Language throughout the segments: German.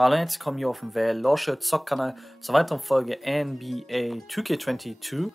Hallo, herzlich willkommen hier auf dem Velosche Zock-Kanal zur weiteren Folge NBA 2K22.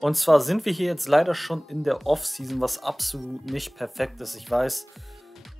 Und zwar sind wir hier jetzt leider schon in der Off-Season, was absolut nicht perfekt ist. Ich weiß,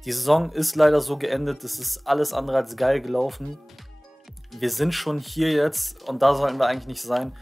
die Saison ist leider so geendet, es ist alles andere als geil gelaufen. Wir sind schon hier jetzt und da sollten wir eigentlich nicht sein.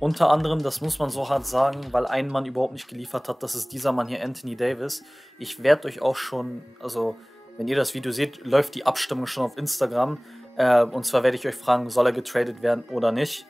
Unter anderem, das muss man so hart sagen, weil ein Mann überhaupt nicht geliefert hat, das ist dieser Mann hier, Anthony Davis. Ich werde euch auch schon, also wenn ihr das Video seht, läuft die Abstimmung schon auf Instagram. Äh, und zwar werde ich euch fragen, soll er getradet werden oder nicht.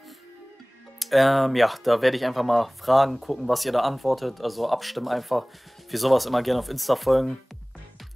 Ähm, ja, da werde ich einfach mal fragen, gucken, was ihr da antwortet. Also abstimmen einfach. Für sowas immer gerne auf Insta folgen.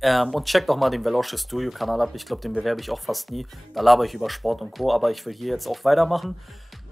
Ähm, und checkt doch mal den Veloce Studio Kanal ab. Ich glaube, den bewerbe ich auch fast nie. Da laber ich über Sport und Co. Aber ich will hier jetzt auch weitermachen.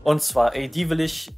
Und zwar, AD will ich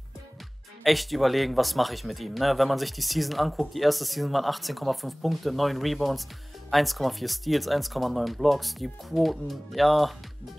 echt überlegen, was mache ich mit ihm. Ne? Wenn man sich die Season anguckt, die erste Season waren 18,5 Punkte, 9 Rebounds, 1,4 Steals, 1,9 Blocks. Die Quoten, ja,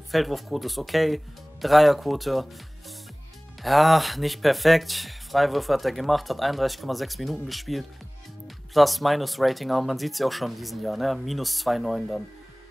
Feldwurfquote ist okay. Dreierquote, ja, nicht perfekt. Freiwürfe hat er gemacht, hat 31,6 Minuten gespielt. Plus-Minus-Rating, aber man sieht es ja auch schon in diesem Jahr, ne? Minus 2,9 dann.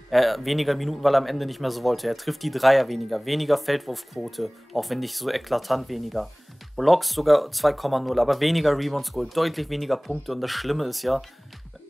Er, weniger Minuten, weil er am Ende nicht mehr so wollte. Er trifft die Dreier weniger, weniger Feldwurfquote, auch wenn nicht so eklatant weniger. Blocks sogar 2,0, aber weniger Rebounds geholt, deutlich weniger Punkte. Und das Schlimme ist ja,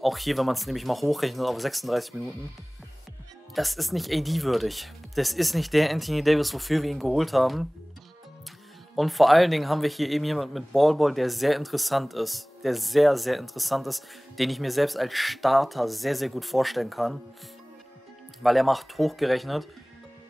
auch hier, wenn man es nämlich mal hochrechnet auf 36 Minuten, das ist nicht AD-würdig. Das ist nicht der Anthony Davis, wofür wir ihn geholt haben. Und vor allen Dingen haben wir hier eben jemand mit Ball Ball, der sehr interessant ist. Der sehr, sehr interessant ist, den ich mir selbst als Starter sehr, sehr gut vorstellen kann. Weil er macht hochgerechnet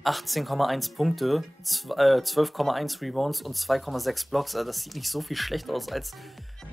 18,1 Punkte, 12,1 äh, Rebounds und 2,6 Blocks. Also das sieht nicht so viel schlechter aus als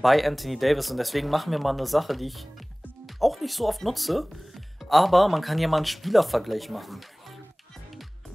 bei Anthony Davis. Und deswegen machen wir mal eine Sache, die ich nicht so oft nutze. Aber man kann ja mal einen Spielervergleich machen.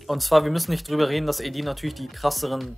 Und zwar, wir müssen nicht drüber reden, dass AD natürlich die krasseren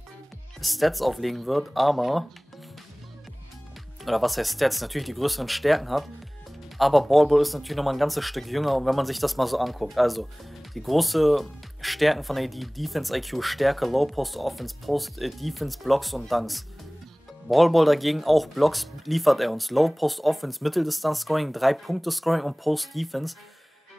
Stats auflegen wird, aber. Oder was heißt Stats? Natürlich die größeren Stärken hat. Aber Ball Ball ist natürlich nochmal ein ganzes Stück jünger und wenn man sich das mal so anguckt. Also, die große Stärken von AD: Defense IQ, Stärke, Low Post Offense, Post äh, Defense, Blocks und Dunks. Ball Ball dagegen auch Blocks liefert er uns. Low Post Offense, Mitteldistanz Scoring, 3 Punkte Scoring und Post Defense.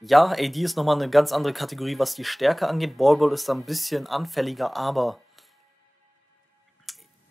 Ja, AD ist nochmal eine ganz andere Kategorie, was die Stärke angeht. Ball Ball ist da ein bisschen anfälliger, aber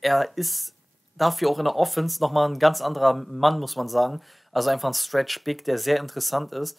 er ist dafür auch in der Offense nochmal ein ganz anderer Mann, muss man sagen. Also einfach ein Stretch Big, der sehr interessant ist.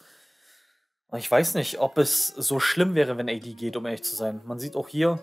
Und ich weiß nicht, ob es so schlimm wäre, wenn AD geht, um ehrlich zu sein. Man sieht auch hier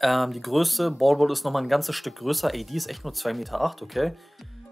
ähm, die Größe. Ballball ist nochmal ein ganzes Stück größer. AD ist echt nur 2,8 Meter, okay.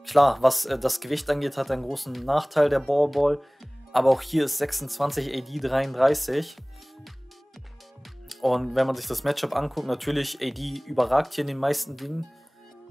Klar, was äh, das Gewicht angeht, hat er einen großen Nachteil, der Ballball. Aber auch hier ist 26, AD 33. Und wenn man sich das Matchup anguckt, natürlich AD überragt hier in den meisten Dingen.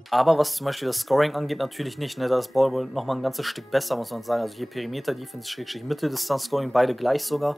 Aber was zum Beispiel das Scoring angeht, natürlich nicht. Ne? Da ist Ball nochmal ein ganzes Stück besser, muss man sagen. Also hier Perimeter, Defense, Schrägstrich, Mitteldistanz, Scoring, beide gleich sogar.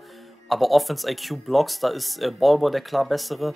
Aber Offense IQ Blocks, da ist äh, Ballball der klar bessere.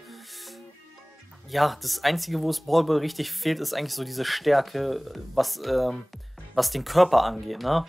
Ja, das Einzige, wo es Ballball richtig fehlt, ist eigentlich so diese Stärke, was, ähm, was den Körper angeht. Ne?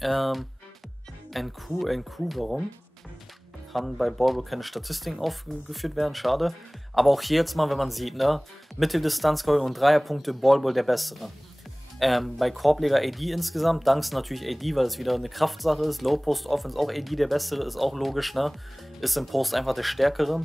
Ähm, NQ, NQ, warum? kann bei Ballball keine Statistiken aufgeführt werden, schade. Aber auch hier jetzt mal, wenn man sieht, ne, Mitteldistanz und Dreierpunkte, Ballball der bessere. Ähm, bei Korbleger AD insgesamt, Danks natürlich AD, weil es wieder eine Kraftsache ist. Low Post Offense auch AD der bessere, ist auch logisch, ne? Ist im Post einfach der stärkere.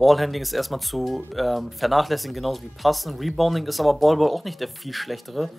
Ballhandling ist erstmal zu ähm, vernachlässigen, genauso wie Passen. Rebounding ist aber Ballball auch nicht der viel schlechtere.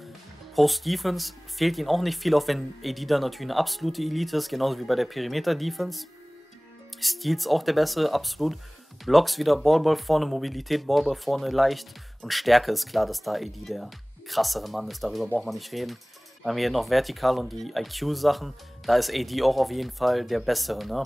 Post Defense fehlt ihnen auch nicht viel, auch wenn AD da natürlich eine absolute Elite ist, genauso wie bei der Perimeter Defense. Steals auch der bessere, absolut. Blocks wieder Ballball vorne, Mobilität Ballball vorne leicht. Und Stärke ist klar, dass da AD der krassere Mann ist. Darüber braucht man nicht reden. Dann haben wir hier noch Vertikal und die IQ-Sachen. Da ist AD auch auf jeden Fall der bessere, ne?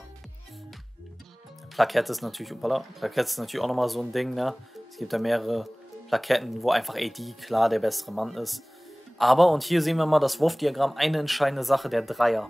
Plakette ist natürlich, upala, Plakette ist natürlich auch nochmal so ein Ding, ne? Es gibt da mehrere Plaketten, wo einfach AD klar der bessere Mann ist. Aber, und hier sehen wir mal das Wurfdiagramm, eine entscheidende Sache, der Dreier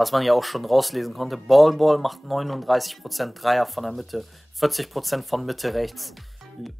was man ja auch schon rauslesen konnte. Ball Ball macht 39% Dreier von der Mitte, 40% von Mitte rechts.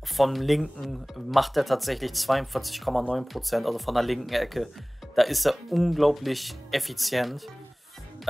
Von linken macht er tatsächlich 42,9%, also von der linken Ecke. Da ist er unglaublich effizient.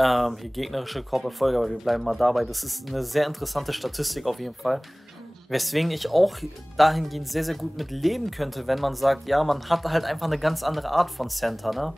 Ähm, hier gegnerische Korberfolge, aber wir bleiben mal dabei. Das ist eine sehr interessante Statistik auf jeden Fall. Weswegen ich auch dahingehend sehr, sehr gut mit leben könnte, wenn man sagt, ja, man hat halt einfach eine ganz andere Art von Center, ne?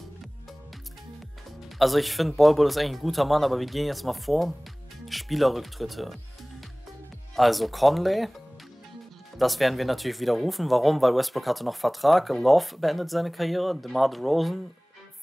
Also ich finde, Bolbol ist eigentlich ein guter Mann, aber wir gehen jetzt mal vor. Spielerrücktritte. Also Conley, das werden wir natürlich widerrufen. Warum? Weil Westbrook hatte noch Vertrag. Love beendet seine Karriere. DeMar DeRozan,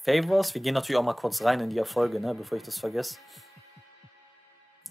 Favors. Wir gehen natürlich auch mal kurz rein in die Erfolge, ne, bevor ich das vergesse.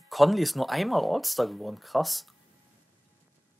Conley ist nur einmal All-Star geworden. Krass.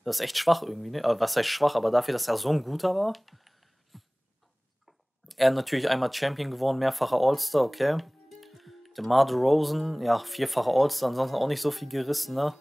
Das ist echt schwach irgendwie, ne? Was heißt schwach? Aber dafür, dass er so ein guter war. Er natürlich einmal Champion geworden, mehrfacher All-Star, okay. DeMar DeRozan, ja, vierfacher All-Star, ansonsten auch nicht so viel gerissen, ne?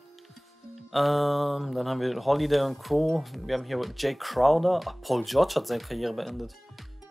Ähm, dann haben wir Holiday und Co. Wir haben hier Jay Crowder. Ach, Paul George hat seine Karriere beendet.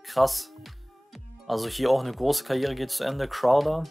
Krass. Also hier auch eine große Karriere geht zu Ende. Crowder.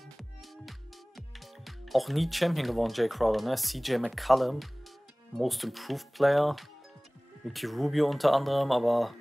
Auch nie Champion geworden, Jay Crowder, ne? CJ McCallum. Most Improved Player. Ricky Rubio unter anderem, aber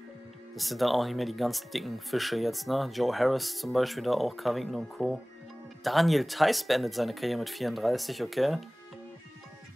das sind dann auch nicht mehr die ganz dicken Fische jetzt, ne? Joe Harris zum Beispiel da auch, Covington und Co. Daniel Theiss beendet seine Karriere mit 34, okay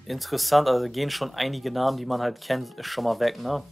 interessant. Also gehen schon einige Namen, die man halt kennt, schon mal weg. Ne?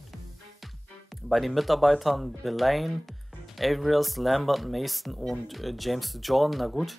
Bei den Mitarbeitern Belaine, Avrius, Lambert, Mason und äh, James Jordan. Na gut.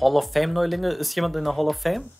Hall of Fame Neulinge. Ist jemand in der Hall of Fame?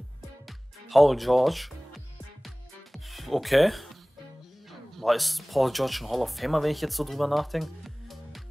Paul George. Okay. Boah, ist Paul George ein Hall of Famer, wenn ich jetzt so drüber nachdenke?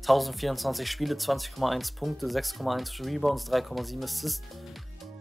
1024 Spiele, 20,1 Punkte, 6,1 Rebounds, 3,7 Assists.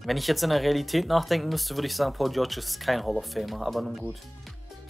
Wenn ich jetzt in der Realität nachdenken müsste, würde ich sagen, Paul George ist kein Hall of Famer, aber nun gut.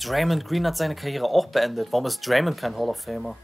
Draymond Green hat seine Karriere auch beendet. Warum ist Draymond kein Hall of Famer?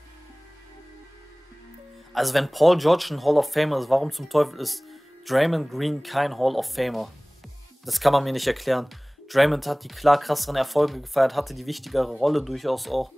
Also wenn Paul George ein Hall of Famer ist, warum zum Teufel ist Draymond Green kein Hall of Famer? Das kann man mir nicht erklären. Draymond hat die klar krasseren Erfolge gefeiert, hatte die wichtigere Rolle durchaus auch.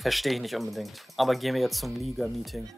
Verstehe ich nicht unbedingt. Aber gehen wir jetzt zum Liga-Meeting.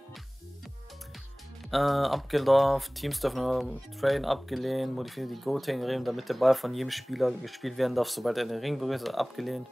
Äh, abgelaufen, Teams dürfen nur traden, abgelehnt, modifiziert die Goating-Regeln, damit der Ball von jedem Spieler gespielt werden darf, sobald er den Ring berührt, abgelehnt.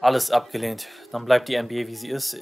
Alles abgelehnt. Dann bleibt die NBA wie sie ist.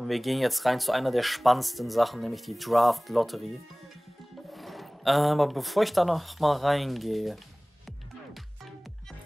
Und wir gehen jetzt rein zu einer der spannendsten Sachen, nämlich die Draft-Lotterie. Äh, aber bevor ich da noch mal reingehe.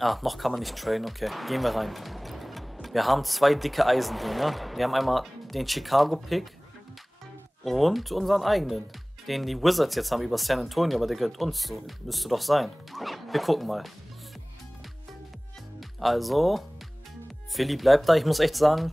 Ah, noch kann man nicht traden, okay. Gehen wir rein. Wir haben zwei dicke Eisen hier, ne? Wir haben einmal den Chicago-Pick und unseren eigenen, den die Wizards jetzt haben über San Antonio, aber der gehört uns, so müsste doch sein. Wir gucken mal. Also, Philly bleibt da. Ich muss echt sagen,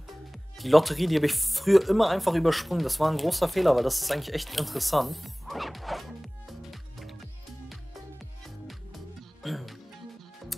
die Lotterie, die habe ich früher immer einfach übersprungen. Das war ein großer Fehler, weil das ist eigentlich echt interessant.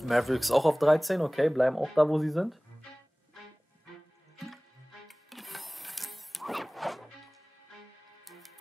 Mavericks auch auf 13, okay, bleiben auch da, wo sie sind.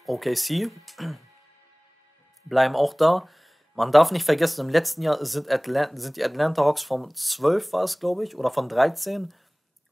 OKC bleiben auch da. Man darf nicht vergessen, im letzten Jahr sind, Atlanta, sind die Atlanta Hawks von 12 war es, glaube ich, oder von 13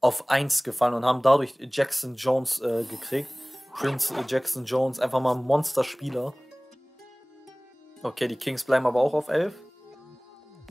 auf 1 gefallen und haben dadurch Jackson Jones äh, gekriegt. Prince äh, Jackson Jones, einfach mal ein Monsterspieler. Okay, die Kings bleiben aber auch auf 11.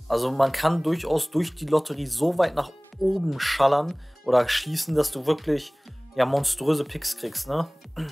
Also man kann durchaus durch die Lotterie so weit nach oben schallern oder schießen, dass du wirklich ja monströse Picks kriegst, ne?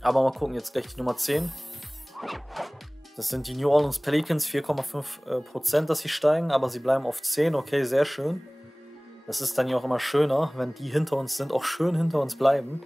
Aber mal gucken, jetzt gleich die Nummer 10. Das sind die New Orleans Pelicans, 4,5%, äh, dass sie steigen, aber sie bleiben auf 10. Okay, sehr schön. Das ist dann ja auch immer schöner, wenn die hinter uns sind, auch schön hinter uns bleiben.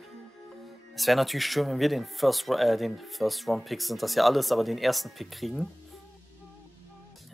Es wäre natürlich schön, wenn wir den First, äh, den First Round Pick sind das ja alles, aber den ersten Pick kriegen.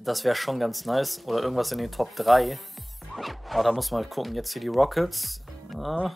Das wäre schon ganz nice. Oder irgendwas in den Top 3. Aber da muss man halt gucken. Jetzt hier die Rockets. Ah.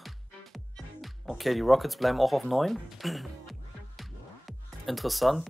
Okay, die Rockets bleiben auch auf 9 interessant.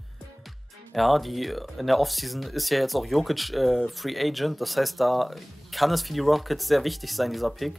Ja, die in der Offseason ist ja jetzt auch Jokic äh, Free Agent. Das heißt, da kann es für die Rockets sehr wichtig sein, dieser Pick.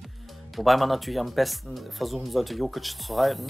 Wobei man natürlich am besten versuchen sollte, Jokic zu halten.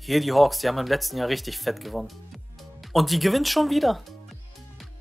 Hier die Hawks, die haben im letzten Jahr richtig fett gewonnen. Und die gewinnt schon wieder.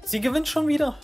Sie gewinnt schon wieder.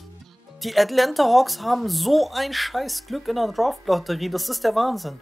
Die Atlanta Hawks haben so ein scheiß Glück in der Draft-Lotterie. Das ist der Wahnsinn.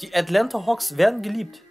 Die Atlanta Hawks werden geliebt.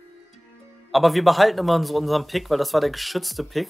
Aber wir behalten immer so unseren Pick, weil das war der geschützte Pick.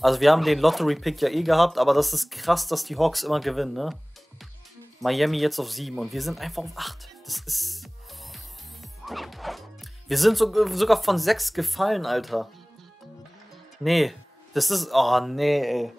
Also wir haben den Lottery-Pick ja eh gehabt, aber das ist krass, dass die Hawks immer gewinnen, ne? Miami jetzt auf 7 und wir sind einfach auf 8. Das ist... Wir sind so, sogar von 6 gefallen, Alter. Nee, das ist... Oh, nee, ey.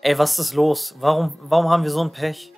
Ey, was ist los? Warum, warum haben wir so ein Pech?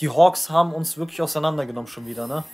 Die Hawks haben uns wirklich auseinandergenommen schon wieder, ne?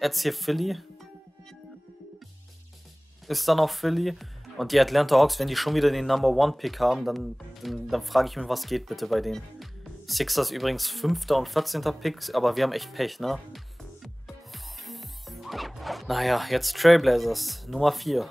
Jetzt hier Philly ist dann auch Philly. Und die Atlanta Hawks, wenn die schon wieder den Number One Pick haben, dann, dann, dann frage ich mich, was geht bitte bei denen. Sixers übrigens 5. und 14. Picks, aber wir haben echt Pech, ne? Naja, jetzt Trailblazers, Nummer 4.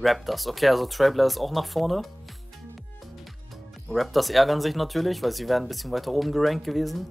Raptors. Okay, also Trailblazers auch nach vorne. Raptors ärgern sich natürlich, weil sie wären ein bisschen weiter oben gerankt gewesen.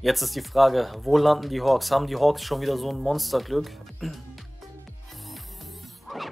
Jetzt ist die Frage, wo landen die Hawks? Haben die Hawks schon wieder so ein Monsterglück?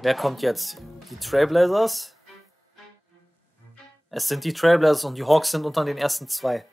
Wer kommt jetzt? Die Trailblazers? Es sind die Trailblazers und die Hawks sind unter den ersten zwei.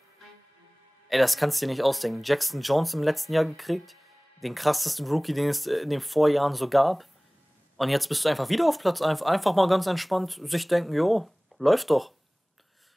Ey, das kannst du dir nicht ausdenken. Jackson Jones im letzten Jahr gekriegt. Den krassesten Rookie, den es in den Vorjahren so gab. Und jetzt bist du einfach wieder auf Platz 1. Einfach mal ganz entspannt sich denken, jo, läuft doch.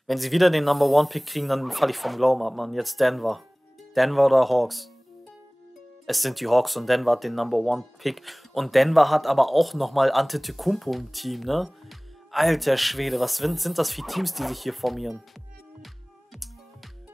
Wenn sie wieder den Number One Pick kriegen, dann falle ich vom Glauben ab, Mann. Jetzt Denver. Denver oder Hawks. Es sind die Hawks und Denver hat den Number One Pick. Und Denver hat aber auch nochmal Antetokounmpo im Team, ne? Alter Schwede, was sind das für Teams, die sich hier formieren?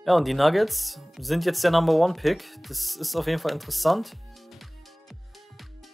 Ja, und die Nuggets sind jetzt der Number One Pick. Das ist auf jeden Fall interessant.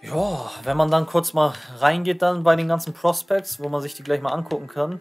Ja, wenn man dann kurz mal reingeht dann bei den ganzen Prospects, wo man sich die gleich mal angucken kann.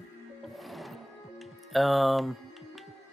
Ähm,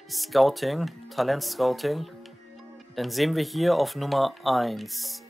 Scouting, Talent Scouting. Dann sehen wir hier auf Nummer 1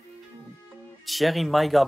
Thierry Maiga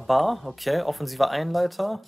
okay, offensiver Einleiter.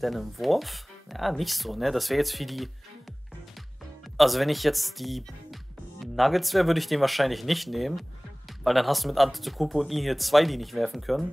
Der einen Wurf? Ja, nicht so, ne? Das wäre jetzt für die. Also, wenn ich jetzt die Nuggets wäre, würde ich den wahrscheinlich nicht nehmen. Weil dann hast du mit Antetokounmpo und I hier zwei, die nicht werfen können.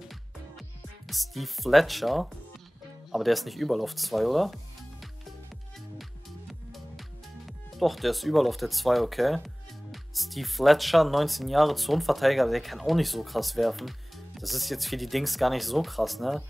Steve Fletcher. Aber der ist nicht Überlauf 2, oder? Doch, der ist Überlauf der 2, okay. Steve Fletcher, 19 Jahre Zonenverteidiger, der kann auch nicht so krass werfen. Das ist jetzt für die Dings gar nicht so krass, ne?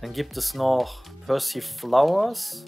Dann gibt es noch Percy Flowers,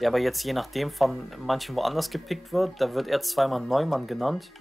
der aber jetzt je nachdem von manchen woanders gepickt wird. Da wird er zweimal Neumann genannt.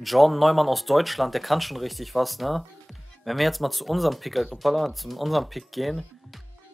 John Neumann aus Deutschland, der kann schon richtig was, ne? Wenn wir jetzt mal zu unserem Pick, hoppala, zu unserem Pick gehen,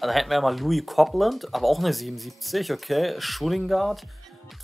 dann hätten wir mal Louis Copland, aber auch eine 77, okay. Shooting Guard,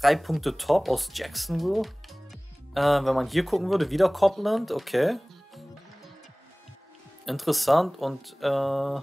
drei Punkte Top aus Jacksonville. Äh, wenn man hier gucken würde, wieder Copland, okay. Interessant. Und äh,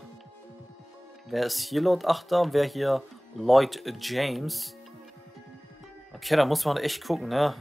wer ist hier laut Achter? Wer hier Lloyd James? Okay, da muss man echt gucken, ne?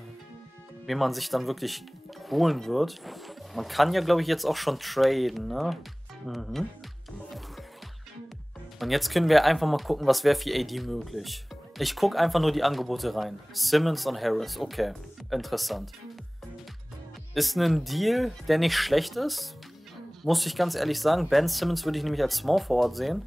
Wen man sich dann wirklich holen wird. Man kann ja, glaube ich, jetzt auch schon traden, ne? Mhm. Und jetzt können wir einfach mal gucken, was wäre für AD möglich. Ich gucke einfach nur die Angebote rein. Simmons und Harris, okay interessant. Ist ein Deal, der nicht schlecht ist. Muss ich ganz ehrlich sagen. Ben Simmons würde ich nämlich als Small Forward sehen.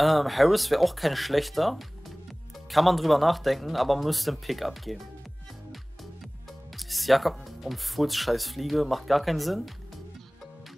Ähm, Harris wäre auch kein schlechter. Kann man drüber nachdenken, aber müsste einen Pick abgeben. Siakam um Fulls scheiß Fliege macht gar keinen Sinn.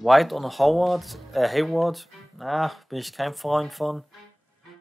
White und Howard, äh, Hayward, na, bin ich kein Freund von.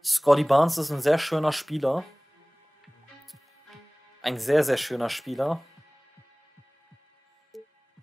Scotty Barnes ist ein sehr schöner Spieler. Ein sehr, sehr schöner Spieler.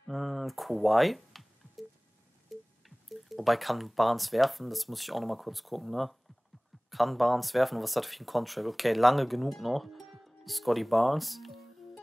Hm, Kawhi. Wobei kann Barnes werfen, das muss ich auch noch mal kurz gucken, ne? Kann Barnes werfen, was hat er für ein Contract? Okay, lange genug noch. Scotty Barnes.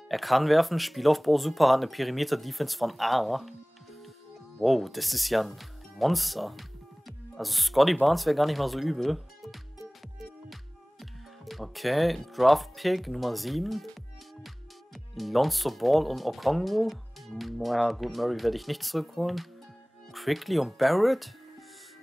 Er kann werfen, Spielaufbau super, hat eine Perimeter-Defense von A. Wow, das ist ja ein Monster. Also Scotty Barnes wäre gar nicht mal so übel. Okay, Draft Pick Nummer 7. Lonzo Ball und Okongwu. Naja, gut, Murray werde ich nicht zurückholen. Quickly und Barrett.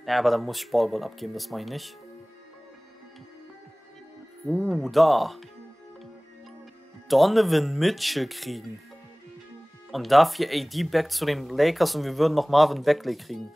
Ja, aber dann muss ich Ball, Ball abgeben, das mache ich nicht. Uh, da. Donovan Mitchell kriegen. Und dafür AD back zu den Lakers und wir würden noch Marvin Beckley kriegen.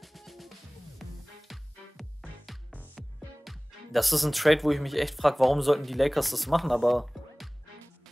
Das ist ein Trade, wo ich mich echt frage, warum sollten die Lakers das machen, aber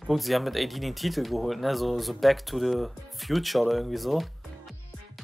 Gut, sie haben mit AD den Titel geholt, ne? So, so Back to the Future oder irgendwie so.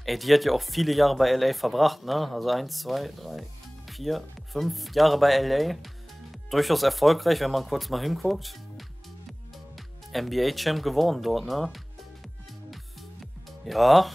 AD hat ja auch viele Jahre bei LA verbracht, ne? Also 1, 2, 3, 4, 5 Jahre bei LA. Durchaus erfolgreich, wenn man kurz mal hinguckt. NBA-Champ gewonnen dort, ne? Ja,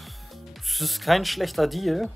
es ist kein schlechter Deal.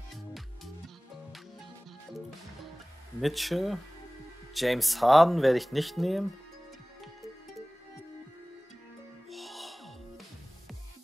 Mitchell. James Harden werde ich nicht nehmen.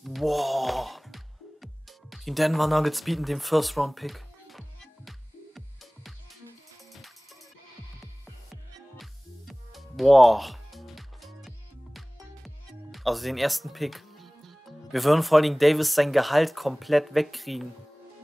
Wow. Die Denver Nuggets bieten den First Round Pick. Boah. Also den ersten Pick. Wir würden vor allen Dingen Davis sein Gehalt komplett wegkriegen.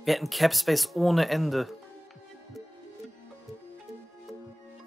Wir hätten Cap Space ohne Ende.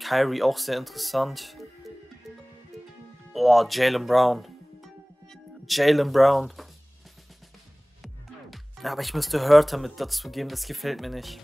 Kyrie auch sehr interessant. Oh, Jalen Brown. Jalen Brown. Ja, aber ich müsste Hörter mit dazu geben, das gefällt mir nicht.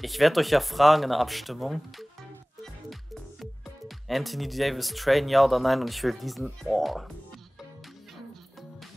Ich werde euch ja fragen in der Abstimmung. Anthony Davis traden, ja oder nein? Und ich will diesen. Oh.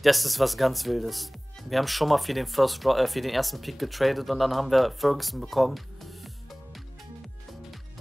Das ist was ganz Wildes. Wir haben schon mal für den, First, äh, für den ersten Pick getradet und dann haben wir Ferguson bekommen.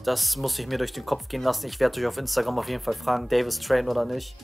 Das muss ich mir durch den Kopf gehen lassen. Ich werde euch auf Instagram auf jeden Fall fragen, Davis train oder nicht.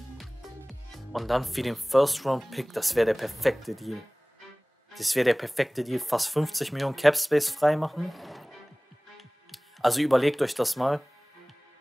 Und dann für den First Round Pick, das wäre der perfekte Deal. Das wäre der perfekte Deal. Fast 50 Millionen Cap Space freimachen. Also überlegt euch das mal.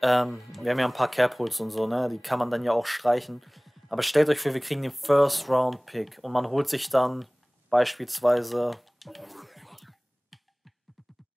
Ähm, wir haben ja ein paar Cap Holes und so, ne? Die kann man dann ja auch streichen. Aber stellt euch vor, wir kriegen den First Round Pick und man holt sich dann beispielsweise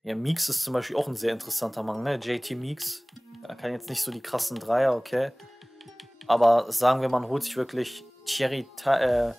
ja, Meeks ist zum Beispiel auch ein sehr interessanter Mann, ne? JT Meeks. Er kann jetzt nicht so die krassen Dreier, okay. Aber sagen wir, man holt sich wirklich Thierry äh,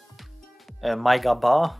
äh, Maigabar.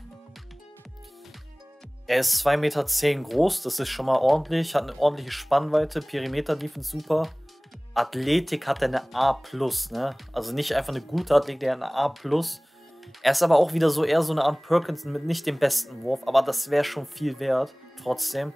Er ist 2,10 Meter groß, das ist schon mal ordentlich, hat eine ordentliche Spannweite, Perimeter-Defense super. Athletik hat er eine A+, ne? Also nicht einfach eine gute Athletik, der eine A+. Er ist aber auch wieder so eher so eine Art Perkinson mit nicht dem besten Wurf, aber das wäre schon viel wert, trotzdem.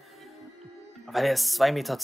Weil er ist 2,10 Meter.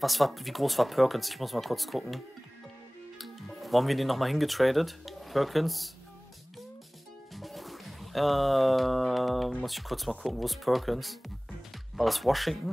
Was war, wie groß war Perkins? Ich muss mal kurz gucken. Wo haben wir den nochmal hingetradet? Perkins. Äh, muss ich kurz mal gucken, wo ist Perkins? War das Washington?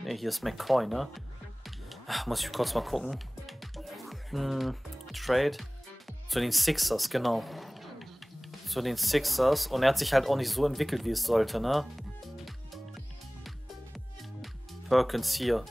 Ne, hier ist McCoy, ne? Ach, muss ich kurz mal gucken. Hm, Trade. Zu den Sixers, genau. Zu den Sixers. Und er hat sich halt auch nicht so entwickelt, wie es sollte, ne? Perkins hier.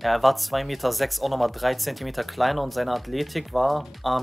Er war 2,6 Meter, sechs, auch nochmal 3 cm kleiner und seine Athletik war A-.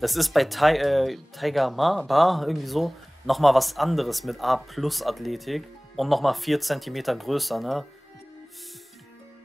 Das ist bei Ty, äh, Tiger Ma, Bar irgendwie so nochmal was anderes mit A plus Athletik und nochmal 4 cm größer, ne?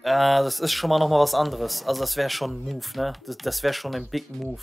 Äh, das ist schon mal nochmal was anderes. Also das wäre schon ein Move, ne? Das, das wäre schon ein Big Move.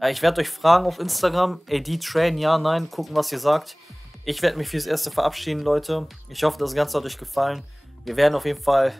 Äh, ich werde euch fragen auf Instagram, AD Train, ja, nein, gucken, was ihr sagt. Ich werde mich fürs Erste verabschieden, Leute. Ich hoffe, das Ganze hat euch gefallen wir werden auf jeden Fall,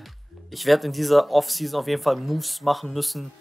ich werde in dieser Offseason auf jeden Fall Moves machen müssen,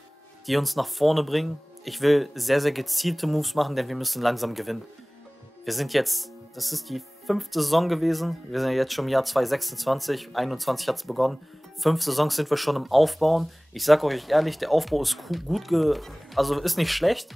die uns nach vorne bringen. Ich will sehr, sehr gezielte Moves machen, denn wir müssen langsam gewinnen. Wir sind jetzt, das ist die fünfte Saison gewesen. Wir sind jetzt schon im Jahr 2026, 21 hat es begonnen. Fünf Saisons sind wir schon im Aufbauen. Ich sage euch ehrlich, der Aufbau ist gut, ge also ist nicht schlecht.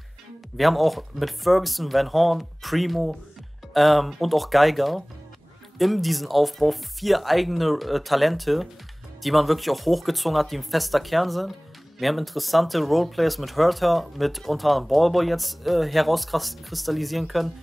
Wir haben auch mit Ferguson, Van Horn, Primo ähm, und auch Geiger in diesem Aufbau vier eigene äh, Talente, die man wirklich auch hochgezogen hat, die ein fester Kern sind. Wir haben interessante Roleplayers mit Hurter, mit unter anderem Ballboy jetzt äh, herauskristallisieren können.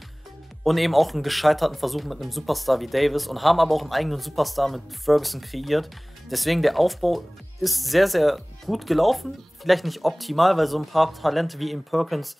Und eben auch einen gescheiterten Versuch mit einem Superstar wie Davis und haben aber auch einen eigenen Superstar mit Ferguson kreiert. Deswegen der Aufbau ist sehr, sehr gut gelaufen. Vielleicht nicht optimal, weil so ein paar Talente wie eben Perkins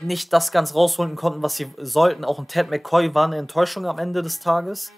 nicht das ganz rausholen konnten, was sie sollten. Auch ein Ted McCoy war eine Enttäuschung am Ende des Tages.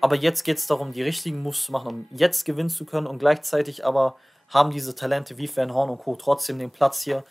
Aber jetzt geht es darum, die richtigen Moves zu machen, um jetzt gewinnen zu können. Und gleichzeitig aber haben diese Talente wie Van Horn und Co. trotzdem den Platz hier.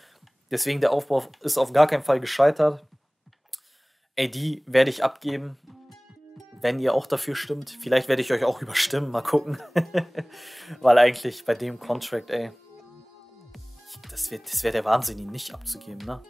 Deswegen der Aufbau ist auf gar keinen Fall gescheitert. AD werde ich abgeben, wenn ihr auch dafür stimmt. Vielleicht werde ich euch auch überstimmen, mal gucken. Weil eigentlich bei dem Contract, ey, das wäre das wär der Wahnsinn, ihn nicht abzugeben, ne?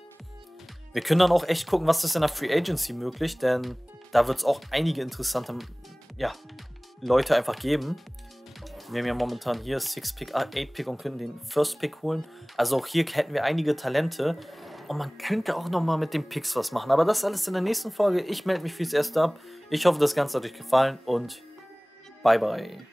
Wir können dann auch echt gucken, was ist in der Free Agency möglich, denn da wird es auch einige interessante ja, Leute einfach geben. Wir haben ja momentan hier 6-Pick, 8-Pick und können den First-Pick holen. Also auch hier hätten wir einige Talente. Und man könnte auch nochmal mit den Picks was machen. Aber das alles in der nächsten Folge. Ich melde mich fürs Erste ab. Ich hoffe, das Ganze hat euch gefallen und bye bye.